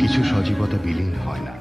কিছু সজীবতা বিলীন হয় না।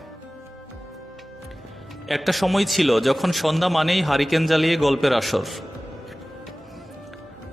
একটা সময় ছিল যখন সন্ধ্যা মানেই হারিকেন জ্বালিয়ে গল্পের আসর।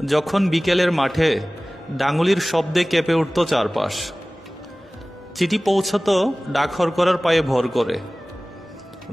যখন বিকেলের মাঠে ডাঙ্গুলির শব্দে কেঁপে উঠত চারপাশ। চিঠি পৌঁছত ডাকর করার পায়ে ভর করে।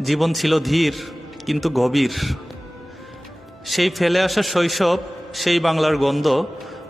জীবন ছিল ধীর কিন্তু গভীর। সেই ফেলে আসা শৈশব সেই বাংলার গন্ধ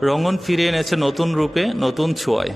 রঙন ফিরে এনেছে নতুন রূপে, নতুন ছোঁয়ায়।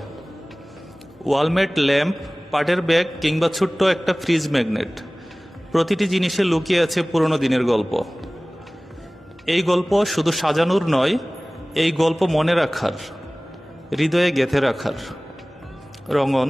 ওয়ালমেট ল্যাম্প, পাটের ব্যাগ কিংবা ছোট্ট একটা ফ্রিজ ম্যাগনেট। প্রতিটি জিনিসে লুকিয়ে আছে পুরনো দিনের গল্প। এই গল্প শুধু সাজানোর নয়, এই গল্প মনে রাখার, হৃদয়ে গেঁথে রাখার। রঙন,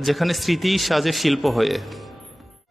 যেখানে স্মৃতিই সাজে শিল্প হয়ে।